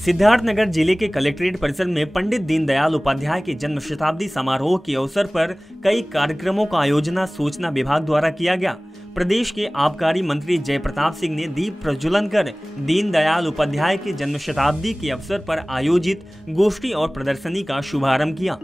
सिद्धार्थनगर ज़िले के कलेक्ट्रेट परिसर में पंडित दीनदयाल उपाध्याय के जन्म शताब्दी समारोह के अवसर पर कई कार्यक्रमों का आयोजन सूचना विभाग द्वारा किया गया। प्रदेश के आबकारी मंत्री जय प्रताप सिंह ने दीप प्रज्वलन कर दीनदयाल उपाध्याय के जन्म शताब्दी के अवसर पर आयोजित गोष्ठी और प्रदर्शनी का शुभारंभ किया।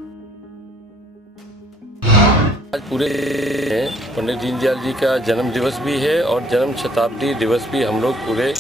आज पूरे पंडित दीनदयाल जी का जन्म दिवस भी है और जन्म शताब्दी दिवस भी हम लोग पूरे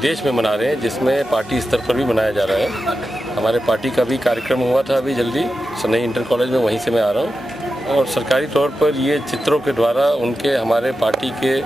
देश में मना रहे हैं, जिसमें पार्टी स्तर पर भी मनाया जा रहा है। हमारे पार्टी का भी कार्यक्रम हुआ था अभी जल्दी, सनई इंटर कॉलेज में वहीं से मैं आ रहा हूँ। और सरकारी तौर पर ये चित्रों के द्वारा उनके, हमारे पार्टी के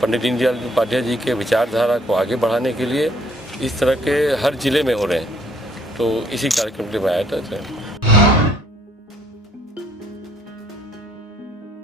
पंडित दीनदयाल उपाध्याय जी के विचारधारा को आगे बढ़ाने के लिए इस तरह के हर ज़िले में हो रहे हैं। तो इसी कार्यक्रम के लिए मैं आया था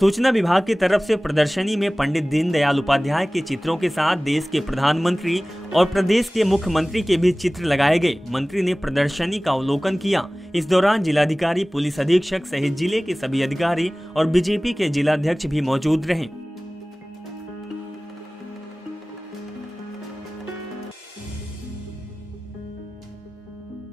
सूचना विभाग की तरफ़ से प्रदर्शनी में पंडित दीनदयाल उपाध्याय के चित्रों के साथ देश के प्रधानमंत्री और प्रदेश के मुख्यमंत्री के भी चित्र लगाए गए। मंत्री ने प्रदर्शनी का अवलोकन किया। इस दौरान जिलाधिकारी, पुलिस अधीक्षक सहित ज़िले के सभी अधिकारी और बीजेपी के जिलाध्यक्ष भी मौजूद रहे।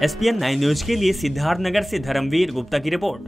एसपीएन नाइन न्यूज़ के लिए सिद्धार्थनगर से धर्मवीर गुप्ता की रिपोर्ट।